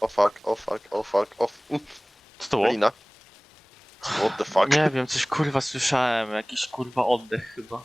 O fuck, o fuck, o fuck, o f... Co to było? Lina. What the fuck? Nie wiem, coś kurwa słyszałem, jakiś kurwa oddech chyba.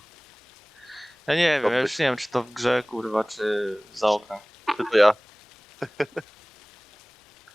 Ja nie wiem, ja już nie wiem czy to w grze kurwa, czy za oknem. Ty to ja.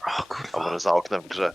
O A kurwa. może za oknem w grze.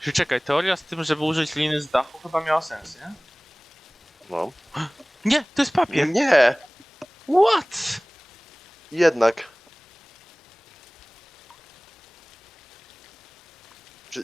Czy czekaj, teoria z tym, żeby użyć liny z dachu chyba miała sens, nie? No. Nie, to jest papier! Nie! What? Jednak.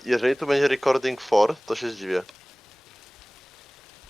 Jeżeli tu będzie recording for, to się zdziwię.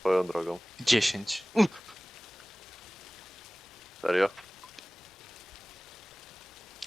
Swoją drogą. 10. Serio?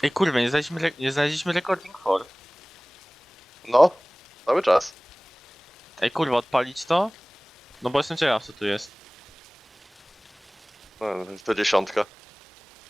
Ej kurwa, nie znaleźliśmy, re- nie znaleźliśmy recording for. No, cały czas. Ej kurwa, odpalić to? No bo jestem ciekaw co tu jest. No, to dziesiątka.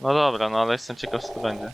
No dobra, no ale jestem ciekaw co tu będzie.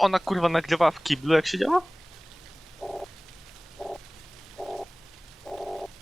Co ona kurwa nagrywała w kiblu jak siedziała?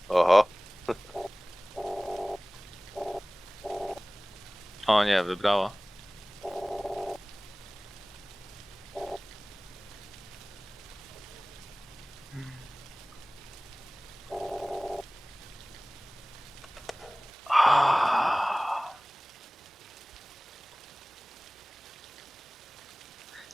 Oho. O nie, wybrała.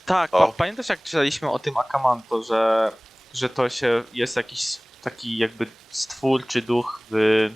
Tak, O. pa pamiętasz jak czytaliśmy o tym Akamanto, że, że to się jest jakiś taki jakby stwór czy duch w,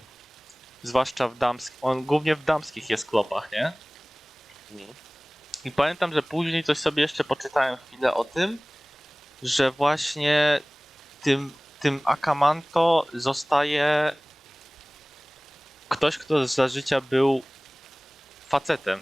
zwłaszcza w damskich, on głównie w damskich jest klopach, nie? Mhm. I pamiętam, że później coś sobie jeszcze poczytałem chwilę o tym, że właśnie tym, tym Akamanto zostaje ktoś, kto za życia był facetem,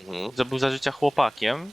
Mhm. że był za życia chłopakiem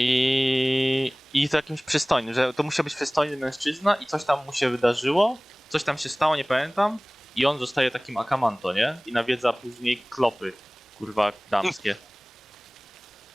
i, i to jakimś przystojnym, że to musiał być przystojny mężczyzna i coś tam mu się wydarzyło, coś tam się stało, nie pamiętam i on zostaje takim Akamanto, nie? I nawiedza później klopy, kurwa, damskie.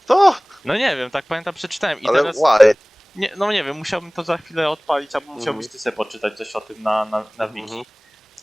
To! No nie wiem, tak pamiętam, przeczytałem i Ale teraz... why? Nie, no nie wiem, musiałbym to za chwilę odpalić, albo musiałbyś Mhm. ty sobie poczytać coś o tym na, na, na wiki. Mhm.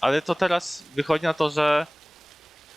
Ale to teraz wychodzi na to, że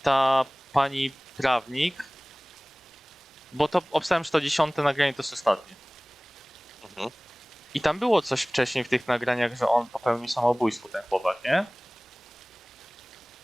ta pani prawnik, bo to obstałem, że to dziesiąte nagranie to jest ostatnie. Mhm. I tam było coś wcześniej w tych nagraniach, że on popełnił samobójstwo, ten chłopak, nie?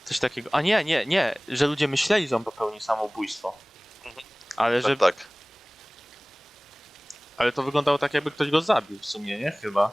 Coś takiego. A nie, nie, nie, że ludzie myśleli, że on popełnił samobójstwo. Mhm. Ale że Tak, tak. Ale to wyglądało tak, jakby ktoś go zabił w sumie, nie? Chyba.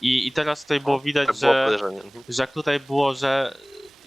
I, i teraz tutaj było widać, Tak było że, podejrzenie. Mhm. że jak tutaj było, że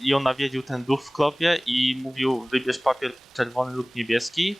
ją nawiedził ten duch w klopie i mówił wybierz papier czerwony lub niebieski,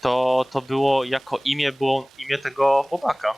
to to było jako imię, było imię tego chłopaka.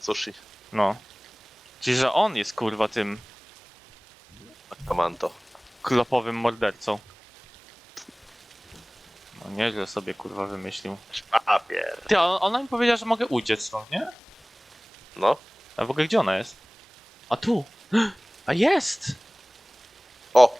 Sushi. No. Czyli, że on jest kurwa tym Kamanto. klopowym mordercą. No nieźle sobie kurwa wymyślił. Papier. Ty, a ona mi powiedziała, że mogę uciec stąd, nie? No. A w ogóle gdzie ona jest? A tu! A jest! O!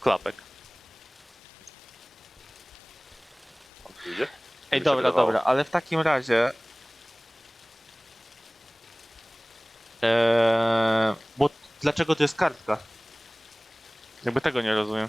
Klapek. Ej, Mi się dobra, wydawało. dobra, ale w takim razie. Eee, bo dlaczego tu jest kartka? Jakby tego nie rozumiem.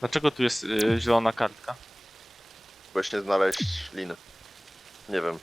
Dlaczego tu jest y, zielona kartka? Właśnie znaleźć liny. Nie wiem.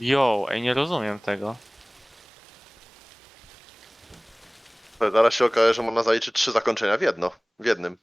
Yo, ej, nie rozumiem tego. Zaraz się okaże, że można zaliczyć trzy zakończenia w jedno. W jednym.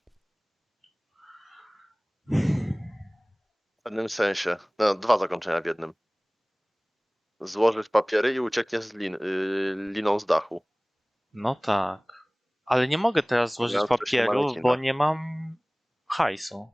Pewnym sensie. No, dwa zakończenia w jednym. Złożyć papiery i ucieknie z lin, y, liną z dachu. No tak. Ale nie mogę teraz złożyć Miałem manekina. bo nie mam hajsu.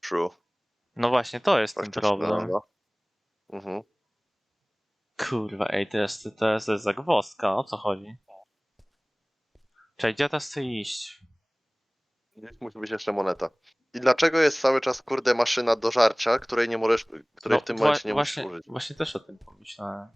True. No właśnie, to jest ten problem. no. Mhm. Kurwa, ej, to jest, to jest zagwozdka, o co chodzi? Czekaj, gdzie teraz chcę iść? Musi być jeszcze moneta. I dlaczego jest cały czas kurde maszyna do żarcia, której nie możesz, której No, w tym wła- momencie nie właśnie, musisz użyć? Właśnie też o tym pomyślałem.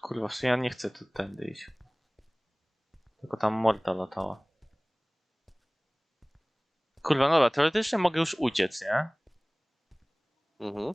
Kurwa, w sumie ja nie chcę tu tędy iść. Tylko tam morta latała. Kurwa, no dobra, teoretycznie mogę już uciec, nie? Mhm.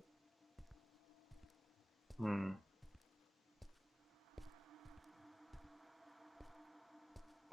Hmm.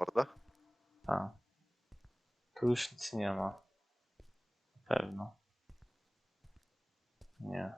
Morda? A. Tu już nic nie ma. Na pewno. Nie.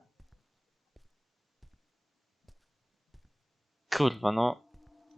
Kurwa, no.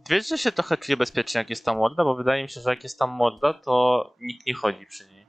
Wiesz, że się trochę czuję bezpiecznie, jak jest tam morda, bo wydaje mi się, że jak jest tam morda, to nikt nie chodzi przy niej.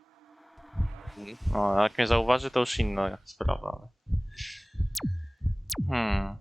Mhm. No, a jak mnie zauważy, to już inna sprawa, ale... Hmm.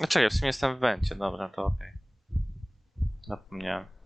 No czekaj, w sumie jestem w wencie, dobra, to okej. Zapomniałem.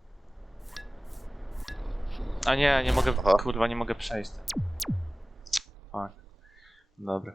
A nie, nie mogę, Aha. kurwa, nie mogę przejść. Fuck. Dobra.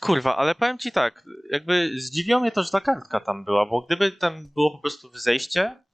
Kurwa, ale powiem ci tak, jakby zdziwiło mnie to, że ta kartka tam była, bo gdyby tam było po prostu zejście,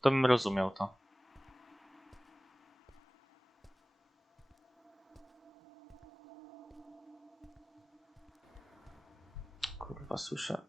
to bym rozumiał to. Kurwa, słyszę.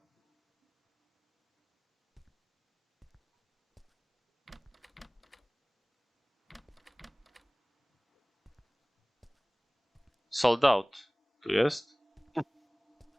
Sold out. Tu jest?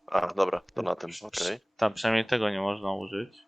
A, dobra, to na tym, okej. Tam przynajmniej tego nie można użyć.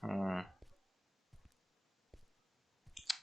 Hmm.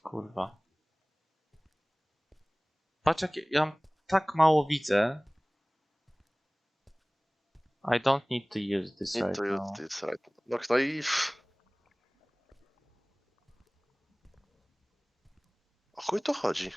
Kurwa. Patrz jak ja tak mało widzę. I don't need to use this I right to now. jest right. No, no i... O chuj to chodzi?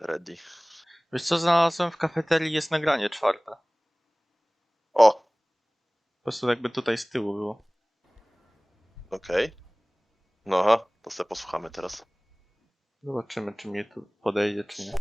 Ready. Wiesz co znalazłem w kafeterii jest nagranie czwarte. O, Po prostu jakby tutaj z tyłu było. okej. No aha, to sobie posłuchamy teraz. Zobaczymy czy mnie tu podejdzie czy nie.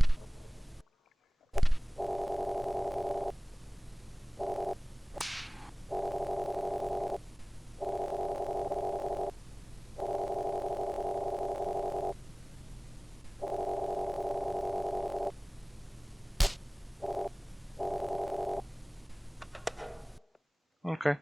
Okej.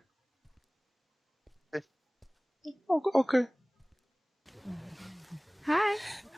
Okej. Ok- Okej. Hi.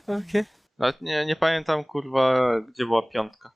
Okay. Nawet nie, nie pamiętam kurwa gdzie była piątka.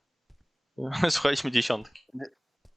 Słuchaliśmy dziesiątki.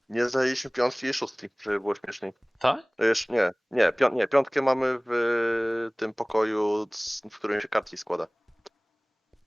Nie zajęliśmy piątki i szóstki, żeby było śmieszniej. Tak? To już nie, nie, pią nie, piątkę mamy w tym pokoju, w którym się kartki składa.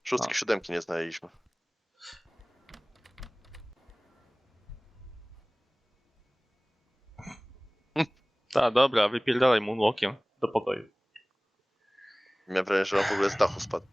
Szóstki, A. siódemki nie znaleźliśmy. Tak, dobra, wypierdalaj moonwalkiem do pokoju. Miałem wrażenie, że on w ogóle z dachu spadł.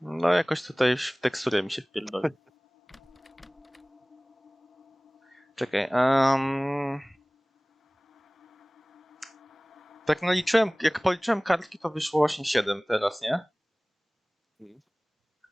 No jakoś tutaj w teksturę mi się wpierdoli. Czekaj, um... Tak naliczyłem, jak policzyłem kartki to wyszło właśnie 7 teraz, nie? Mhm.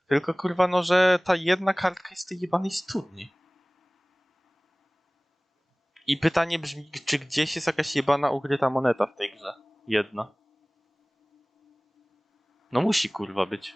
Tylko kurwa no, że ta jedna kartka jest tej jebanej studni. I pytanie brzmi, czy gdzieś jest jakaś jebana ukryta moneta w tej grze? Jedna. No musi kurwa być.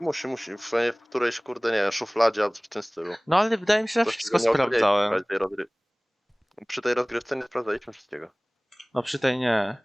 Musi, musi, w, w którejś, kurde, nie wiem, szufladzie albo w tym stylu. No ale wydaje mi się, że Coś wszystko sprawdzałem. przy tej rozgry- Przy tej rozgrywce nie sprawdzaliśmy wszystkiego. No przy tej nie.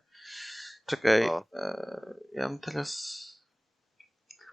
Czekaj. O. E, ja mam teraz.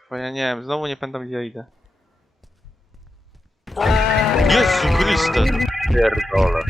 Chyba ja nie wiem, znowu nie pamiętam gdzie ja idę. Jezu Chryste! Pierdole.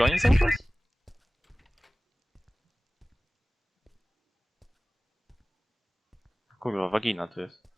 Goni cały czas? Kurwa, wagina tu jest.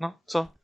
No, co?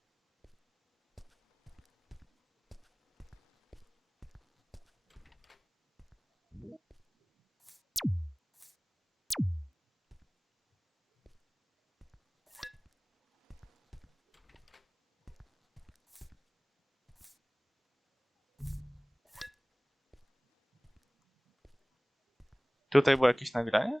Tutaj było jakieś nagranie?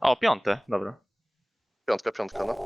O, piąte, dobra. Piątka, piątka, no.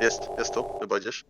Jest, jest tu, chyba gdzieś.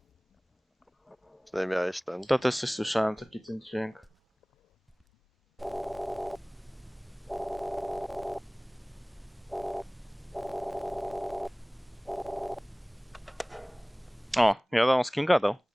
Tutaj miałeś ten. To też coś słyszałem, taki ten dźwięk. O, wiadomo z kim gadał.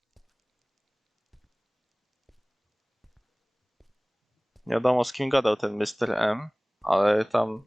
Wiadomo z kim gadał ten Mr. M, ale tam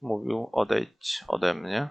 mówił odejdź ode mnie.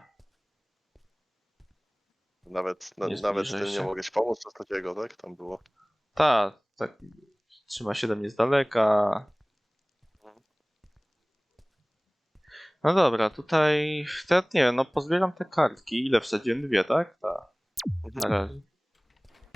Nawet, na, Nie nawet zbliżaj tym nie się. ci pomóc, coś takiego, tak? Tam było. Ta, tak. Trzyma się do mnie z daleka. No dobra, tutaj. Te, nie wiem, no pozbieram te kartki. Ile wsadziłem? Dwie, tak? Tak. Na razie.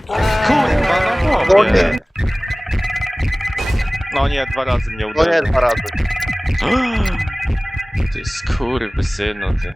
Kurwa, no nie! No nie, dwa razy mnie No nie, dwa razy. Ty skurwysynu, ty.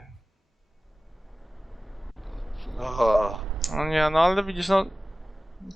Aha. No nie, no ale widzisz, no...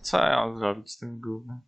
Co ja mam zrobić z tym gównem?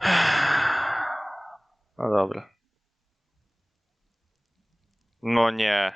No dobra. No nie.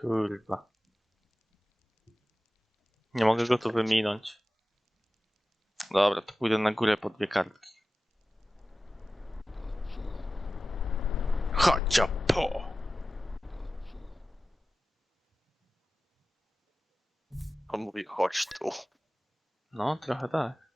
Kurwa. Nie mogę go tu wyminąć. Dobra, to pójdę na górę po dwie kartki. Chodź po! On mówi, chodź tu. No, trochę tak.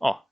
O!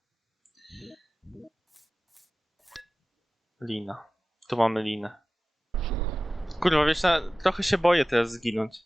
Lina. Tu mamy linę. Kurwa, wiesz, na, trochę się boję teraz zginąć.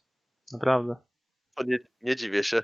Naprawdę. To nie, nie dziwię się.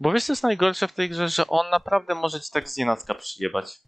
Bo wiesz, co jest najgorsze w tej grze, że on naprawdę może ci tak z nienacka przyjebać.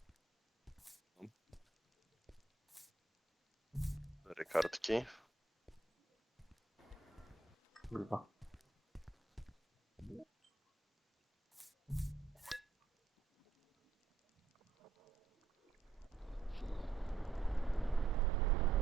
Cztery kartki. Kurwa.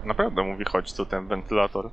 Naprawdę mówi, chodź tu ten wentylator.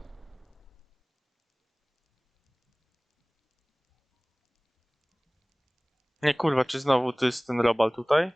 Nie kurwa, czy znowu to jest ten robal tutaj?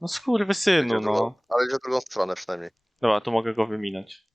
No skurwysynu, Idzie drugą- no. Ale idzie w drugą stronę przynajmniej. Dobra, tu mogę go wyminąć.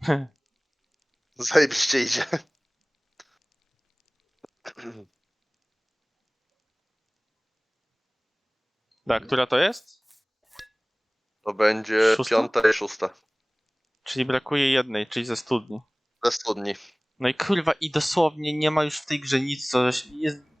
Zajebiście idzie. Tak, która to jest? To będzie Szósta? piąta i szósta. Czyli brakuje jednej, czyli ze studni. Ze studni. No i kurwa, i dosłownie nie ma już w tej grze nic, co jest,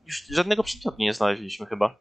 już żadnego przedmiotu nie znaleźliśmy chyba.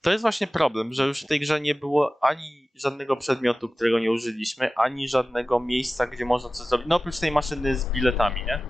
To jest właśnie problem, że już w tej grze nie było ani żadnego przedmiotu, którego nie użyliśmy, ani żadnego miejsca, gdzie można coś zrobić. No oprócz tej maszyny z biletami, nie?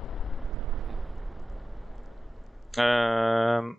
Ehm,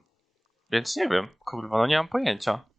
więc nie wiem, kurwa, no nie mam pojęcia.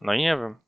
No i nie wiem.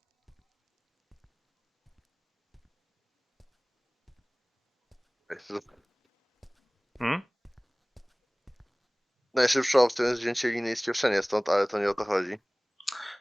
Hmm? Najszybszą opcją jest wzięcie liny i spieszenie stąd, ale to nie o to chodzi.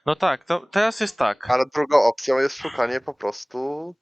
No tak, to teraz jest tak. Ale drugą opcją jest szukanie po prostu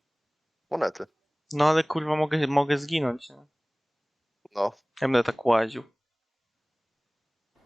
monety. No ale kurwa mogę, mogę zginąć. Nie? No. Ja będę tak łaził.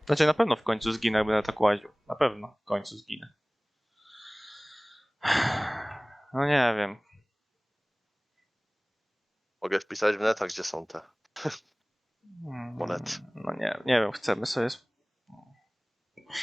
Znaczy na pewno w końcu zginę, jak będę tak łaził. Na pewno w końcu zginę. No nie wiem. Mogę wpisać w netach, gdzie są te. Mm, Monet. No nie, nie wiem, chcemy sobie.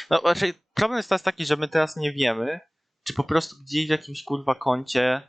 No raczej problem jest teraz taki, że my teraz nie wiemy, czy po prostu gdzieś w jakimś kurwa kącie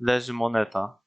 leży moneta.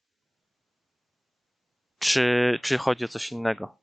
Czy, czy chodzi o coś innego?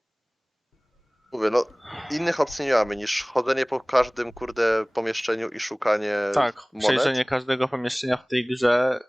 Mówię, no innych opcji nie mamy niż chodzenie po każdym kurde pomieszczeniu i szukanie Tak, monet. przejrzenie każdego pomieszczenia w tej grze,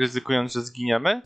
ryzykując, że zginiemy.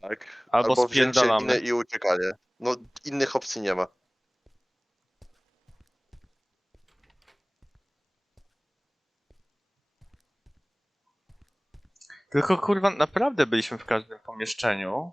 Tak. Albo wzięcie spierdalamy. i uciekanie. No innych opcji nie ma. Tylko kurwa, naprawdę byliśmy w każdym pomieszczeniu.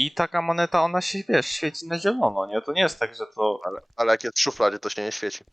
I taka moneta, ona się, wiesz, świeci na zielono, nie? To nie jest tak, że to... Ale, ale jak jest w szufladzie, to się nie świeci.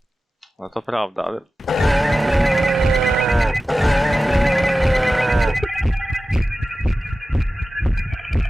No to prawda, ale...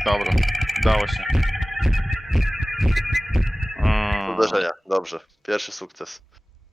Dobra, udało się. Mm, Uderzenia, dobrze. Pierwszy sukces.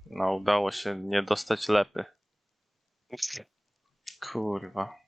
no, udało się nie dostać lepy. Kurwa.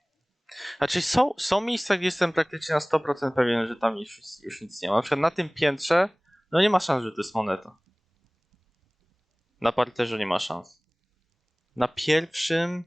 Znaczy są, są miejsca, gdzie jestem praktycznie na 100% pewien, że tam już, już nic nie ma. Na przykład na tym piętrze, no nie ma szans, że to jest moneta. Na parterze nie ma szans. Na pierwszym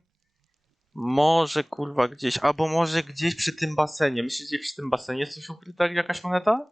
może kurwa gdzieś, albo może gdzieś przy tym basenie. Myślicie, przy tym basenie jest coś ukryta jakaś moneta?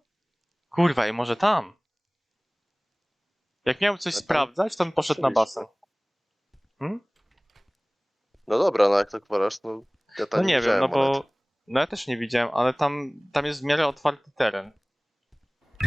Kurwa, i może tam. Jak miałem coś tam sprawdzać, to bym poszedł na basen. Hmm? No dobra, no jak tak uważasz, no ja No nie wiem, widziałem no bo. No ja też nie widziałem, ale tam, tam jest w miarę otwarty teren.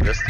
Jest?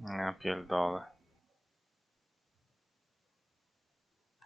Ja pierdolę.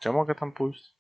Czy ja mogę tam pójść?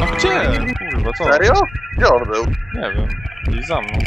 No gdzie? Kurwa, co? Serio? Gdzie on był? Nie wiem. I za mną.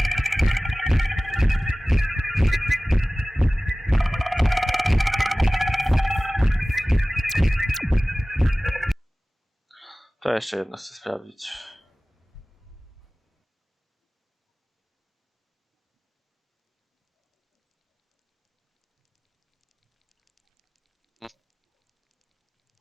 To jeszcze jedno chcę sprawdzić.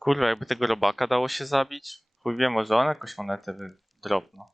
Kurwa, jakby tego robaka dało się zabić? Chuj wie, może on jakąś monetę wydropnął.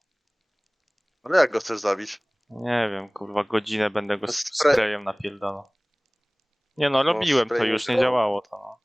Ale jak go chcesz zabić? Nie wiem, kurwa, godzinę będę go z Spray- sprayem napierdalał. Nie no, robiłem to, spray już nie działało to.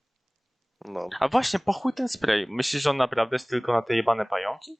No. No. A właśnie, po chuj ten spray? Myślisz, że on naprawdę jest tylko na te jebane pająki?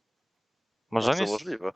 Może no nie co jest, możliwe.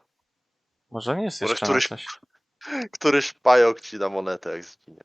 może nie jest Może jeszcze któryś- na coś. Któryś pająk ci da monetę, jak zginie.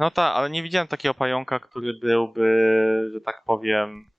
No tak, ale nie widziałem takiego pająka, który byłby, że tak powiem...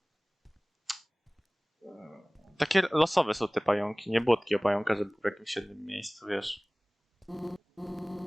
Takie losowe są te pająki, nie było takiego pająka, że był w jakimś jednym miejscu, wiesz.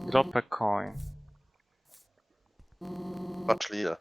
Drop a coin. Patrz linę.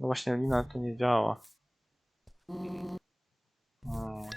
No właśnie, lina to nie działa. Hmm.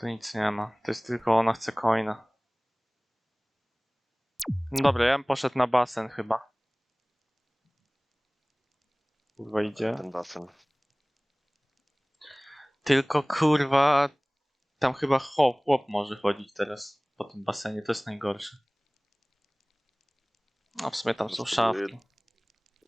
Tu nic nie ma. To jest tylko ona chce coina. No dobra, ja bym poszedł na basen chyba. Kurwa idzie. Ten basen. Tylko kurwa, tam chyba chłop, chłop może chodzić teraz po tym basenie, to jest najgorsze. A w sumie tam są szafki.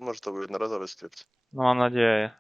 Może to był jednorazowy skrypt. No mam nadzieję.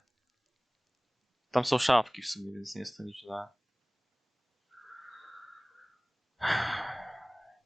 Tam są szafki w sumie, więc nie jest to źle.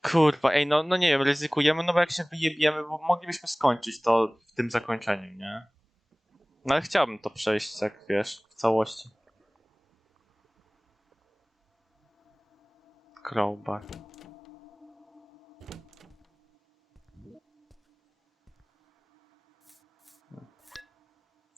Kurwa, ej, no, no nie wiem, ryzykujemy, no bo jak się wyjebiemy, bo moglibyśmy skończyć to w tym zakończeniu, nie? No ale chciałbym to przejść, tak wiesz, w całości. Crowbar.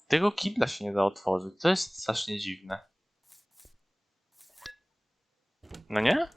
Tego kibla się nie da otworzyć, to jest strasznie dziwne. No nie?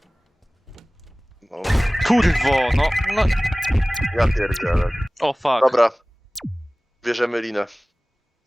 No, Kurwo, no, no, ja pierdzielę. o fuck, Dobra. Bierzemy linę.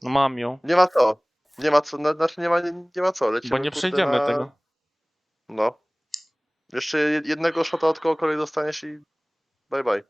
No mam ją, Nie ma co. Nie ma co, na- znaczy nie ma, nie, nie ma co. Lecimy, bo nie kurde, przejdziemy na... tego. No. Jeszcze jed- jednego shota od koło kolei dostaniesz i bye bye.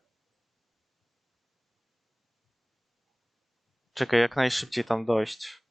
Czekaj, jak najszybciej tam dojść.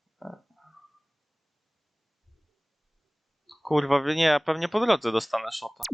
Kurwa, nie, ja pewnie po drodze dostanę shota.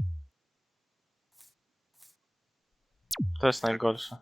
To jest najgorsze.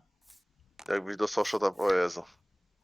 Jakbyś dostał shota, o Jezu.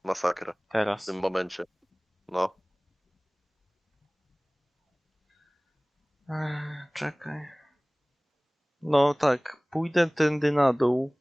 Masakra w Teraz. tym momencie. No. Eee, czekaj. No tak, pójdę tędy na dół.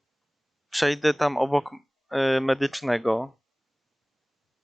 Przejdę tam obok e, medycznego.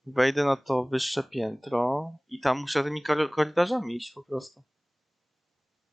Wejdę na to wyższe piętro i tam muszę tymi kor- korytarzami iść po prostu.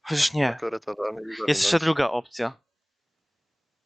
Chociaż nie. Korytarzami i Jest jeszcze druga opcja.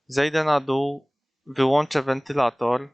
Zejdę na dół, wyłączę wentylator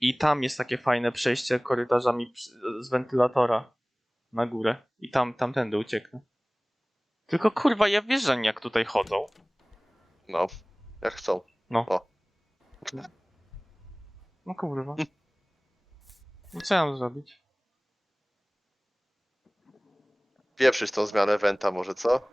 i tam jest takie fajne przejście korytarzami z wentylatora na górę. I tam, tamtędy ucieknę. Tylko kurwa, ja wierzę jak tutaj chodzą. No, jak chcą. No kurwa. No co ja mam zrobić? Pieprzyć tą zmianę Wenta może, co?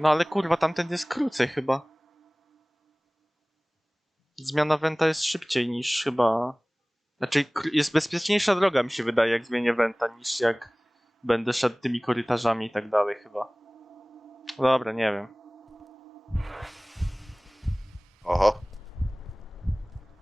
No ale kurwa, tamten jest krócej chyba. Zmiana Wenta jest szybciej niż chyba... Znaczy, jest bezpieczniejsza droga mi się wydaje, jak zmienię Wenta, niż jak będę szedł tymi korytarzami i tak dalej chyba. Dobra, nie wiem. Oho.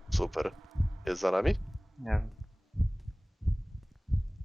Super. Jest za nami? Nie wiem.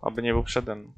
Oby nie był przede mną.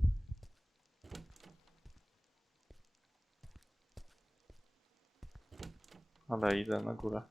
Ale idę na górę.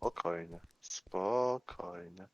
Spokojnie. Spokojnie.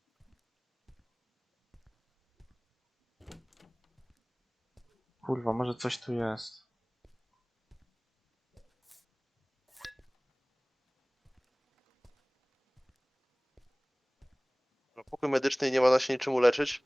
Kurwa, może coś tu jest. No, Pokój medyczny i nie można się niczym uleczyć?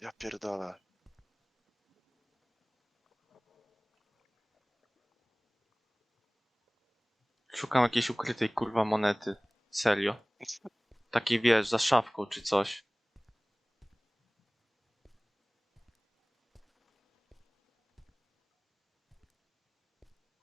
Ja pierdolę. Szukam jakiejś ukrytej kurwa monety. Serio. Takiej wiesz, za szafką czy coś.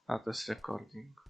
A to jest recording.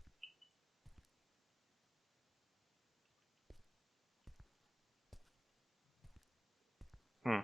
Hmm.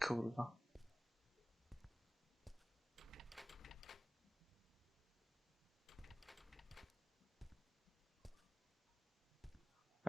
Kurwa.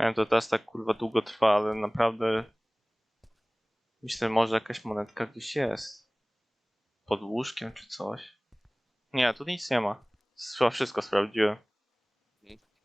Wiem, to teraz tak kurwa długo trwa, ale naprawdę myślę, może jakaś monetka gdzieś jest. Pod łóżkiem czy coś. Nie, tu nic nie ma. Chyba wszystko sprawdziłem.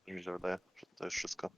Mi się wydaje, że to jest wszystko.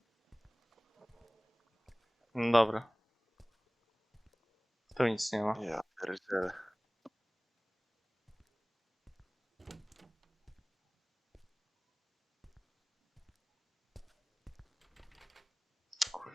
No dobra. Tu nic nie ma. Ja pierdzielę.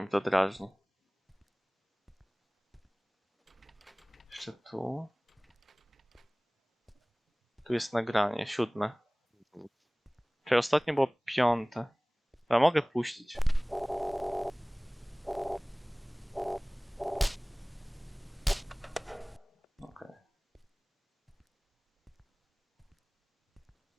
Mi to drażni. Jeszcze tu. Tu jest nagranie, siódme. Czyli ostatnio było piąte. A mogę puścić.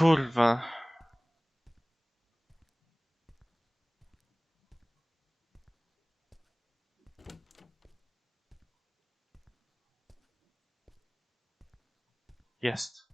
Kurwa. Jest.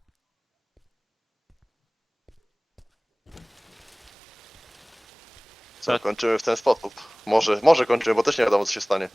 Co, kończymy w ten sposób? Może, może kończymy, bo też nie wiadomo co się stanie.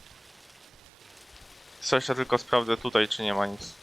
Co jeszcze tylko sprawdzę tutaj, czy nie ma nic.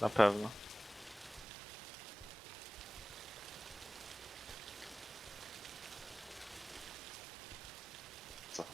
Na pewno. Co?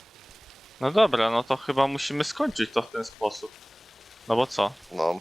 No dobra, no to chyba musimy skończyć to w ten sposób. No bo co? No.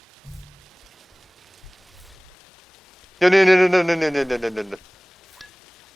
Nie, nie, nie, nie, nie, nie, nie, nie, nie, nie, nie.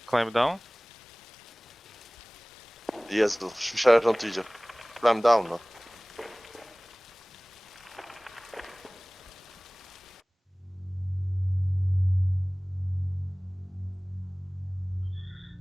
Climb down? Jezu, myślałem, że on tu idzie. Climb down, no.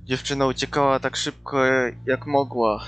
Dziewczyna uciekała tak szybko jak mogła.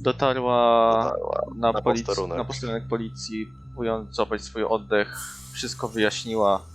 Dotarła Dotarła na, na polic- posterunek. na posterunek policji, próbując złapać swój oddech. Wszystko wyjaśniła.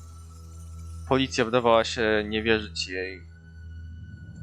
Policja wydawała się nie wierzyć jej.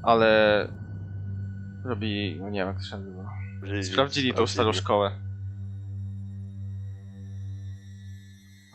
Ale... Robi... no nie wiem jak to się nazywa. Sprawdzili, Sprawdzili tą starą szkołę.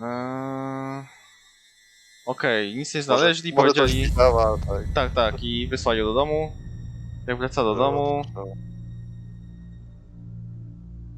Eee... Okej, nic nie znaleźli, może, powiedzieli... Może coś widziała, tak. Tak, tak, i wysłali ją do domu. Jak wraca do domu, No.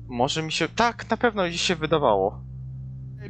może mi się... Tak, na pewno mi się wydawało.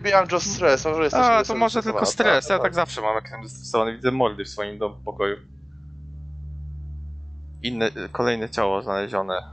Beyond Just Stress, może jesteś A, to może tylko stres, ja tak, tak, tak, zawsze mam, jak jestem zestresowany, widzę mordy w swoim domu, pokoju. Inne, kolejne ciało znalezione.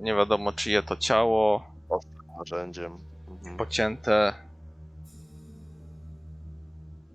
Nie wiadomo czyje to ciało. Narzędziem. Mhm. Pocięte.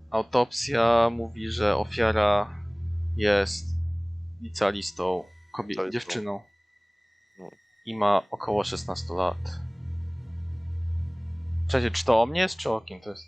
Autopsja mówi, że ofiara jest licealistą, kobietą, dziewczyną i ma około 16 lat. Cześć, czy to o mnie jest, czy o kim to jest?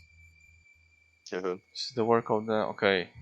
Nie wiem. This is the work of the... okej.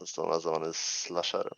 Został nazwany slasherem.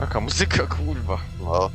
Jaka muzyka, kurwa. No,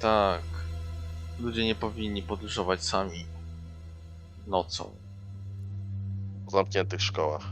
Tak. Ludzie nie powinni podróżować sami nocą. W zamkniętych szkołach.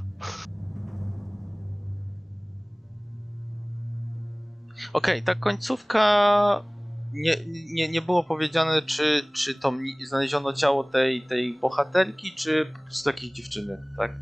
Okej, ta końcówka. Nie, nie, nie było powiedziane, czy, czy to znaleziono ciało tej, tej bohaterki, czy po prostu jakiejś dziewczyny, tak?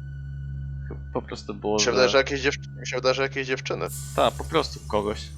Po prostu było. Mi się wydaje, że jakieś, dziew... mi się wydaje, że jakieś dziewczyny. Tak, po prostu kogoś.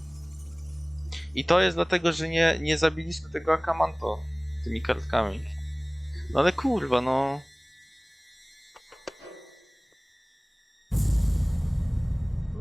I to jest dlatego, że nie, nie zabiliśmy tego Akamanto tymi kartkami. No ale kurwa, no.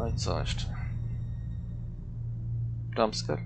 I co jeszcze? Jumpscare.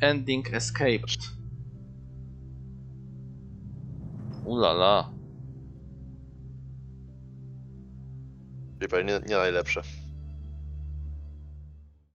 Ending escaped. Ulala. Pewnie nie, nie najlepsze.